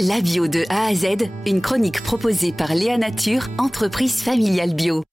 La bio de A à Z, une chronique proposée par Léa Nature, entreprise familiale bio.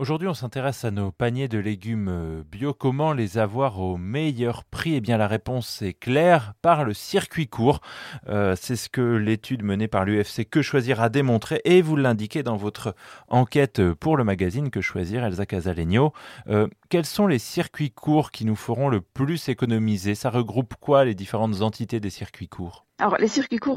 Aujourd'hui, on s'intéresse à nos paniers de légumes euh, bio. Comment les avoir au meilleur prix? Eh bien, la réponse est claire par le circuit court. Euh, c'est ce que l'étude menée par l'UFC Que Choisir a démontré et vous l'indiquez dans votre enquête pour le magazine Que Choisir, Elsa Casalegno. Euh, quels sont les circuits courts qui nous feront le plus économiser? Ça regroupe quoi les différentes entités des circuits courts? Alors, les circuits courts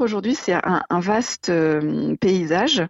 aujourd'hui, c'est un, vaste paysage.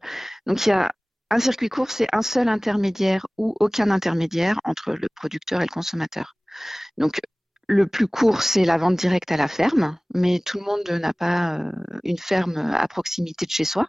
Donc, il y a un circuit court, c'est un seul intermédiaire ou aucun intermédiaire entre le producteur et le consommateur. Donc, le plus court, c'est la vente directe à la ferme, mais tout le monde n'a pas euh, une ferme à proximité de chez soi.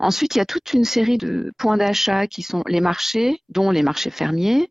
Ensuite, il y a toute une série de points d'achat qui sont les marchés, dont les marchés fermiers,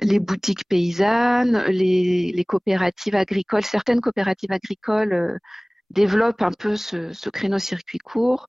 les boutiques paysannes, les, coopératives agricoles. Certaines coopératives agricoles euh, développe un peu ce, créneau circuit court.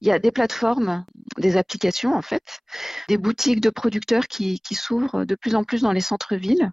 Il y a des plateformes, des applications en fait, des boutiques de producteurs qui, s'ouvrent de plus en plus dans les centres-villes.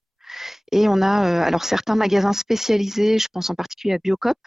Et on a euh, alors certains magasins spécialisés, je pense en particulier à Biocop,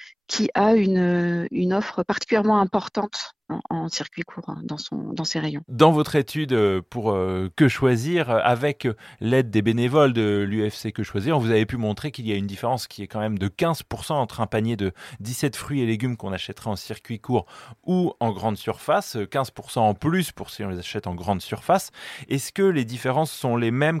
qui a une, une offre particulièrement importante en, circuit court hein, dans, son, dans ses rayons. Dans votre étude euh, pour euh, Que choisir, euh, avec l'aide des bénévoles de l'UFC Que choisir, vous avez pu montrer qu'il y a une différence qui est quand même de 15% entre un panier de 17 fruits et légumes qu'on achèterait en circuit court ou en grande surface, 15% en plus pour si on les achète en grande surface. Est-ce que les différences sont les mêmes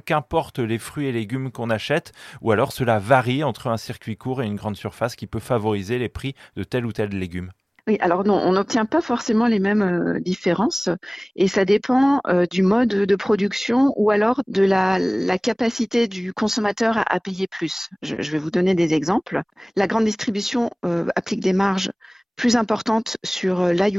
qu'importe les fruits et légumes qu'on achète ou alors cela varie entre un circuit court et une grande surface qui peut favoriser les de tel ou tel légume oui, alors non, on n'obtient pas forcément les mêmes euh, différences et ça dépend euh, du mode de production ou alors de la, capacité du consommateur à, payer plus. Je, vais vous donner des exemples. La grande distribution euh, applique des marges plus importantes sur l'ail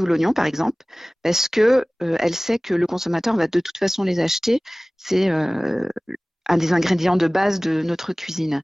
ou l'oignon, par exemple, parce que elle sait que le consommateur va de toute façon les acheter. C'est un des ingrédients de base de notre cuisine.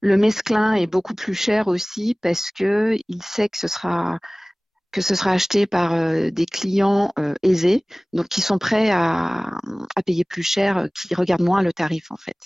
Le mesclin est beaucoup plus cher aussi parce que il sait que ce sera acheté par euh, des clients euh, aisés, donc qui sont prêts à, payer plus cher, euh, qui regardent moins le tarif en fait.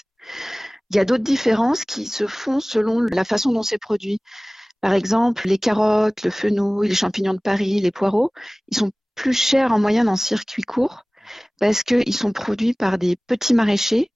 Il y a d'autres différences qui se font selon la façon dont c'est produit. Par exemple, les carottes, le fenouil, les champignons de Paris, les poireaux, ils sont plus chers en moyenne en circuit court parce qu'ils sont produits par des petits maraîchers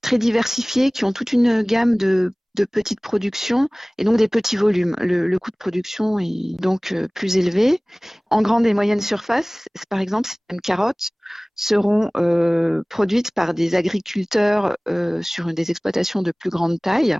très diversifiés qui ont toute une gamme de petites productions et donc des petits volumes. Le, coût de production est donc euh, plus élevé. En grande et moyenne surface, par exemple, ces carottes seront euh, produites par des agriculteurs euh, sur des exploitations de plus grande taille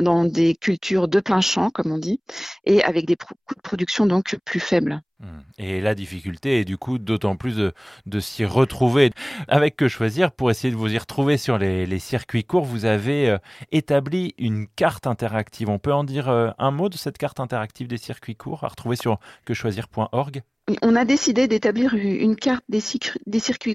dans des cultures de plein champ, comme on dit, et avec des coûts de production donc plus faibles. Mmh. Et la difficulté est du coup d'autant plus de, s'y retrouver. Avec Que Choisir, pour essayer de vous y retrouver sur les, circuits courts, vous avez euh, établi une carte interactive. On peut en dire euh, un mot de cette carte interactive des circuits courts à retrouver sur quechoisir.org on a décidé d'établir une carte des, circuits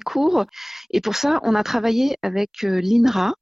courts et pour ça, on a travaillé avec euh, l'INRA,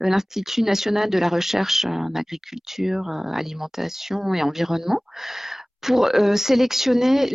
l'Institut national de la recherche en agriculture, alimentation et environnement, pour euh, sélectionner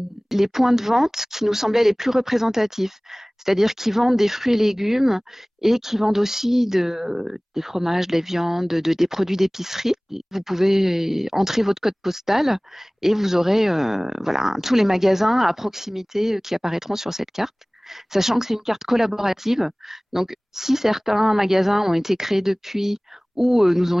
les, points de vente qui nous semblaient les plus représentatifs, c'est-à-dire qui vendent des fruits et légumes et qui vendent aussi de, des fromages, des viandes, de, des produits d'épicerie. Vous pouvez entrer votre code postal et vous aurez euh, voilà, tous les magasins à proximité qui apparaîtront sur cette carte sachant que c'est une carte collaborative. Donc, si certains magasins ont été créés depuis ou euh, nous ont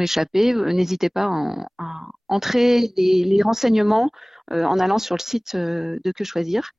échappé, euh, n'hésitez pas à, entrer les, renseignements euh, en allant sur le site de Que Choisir.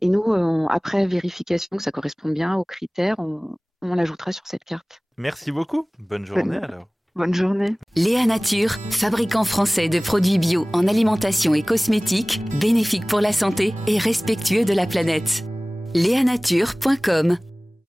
Et nous, après vérification que ça correspond bien aux critères, on, l'ajoutera sur cette carte. Merci beaucoup. Bonne journée alors. Bonne journée. Léa Nature, fabricant français de produits bio en alimentation et cosmétiques, bénéfique pour la santé et respectueux de la planète. Léanature.com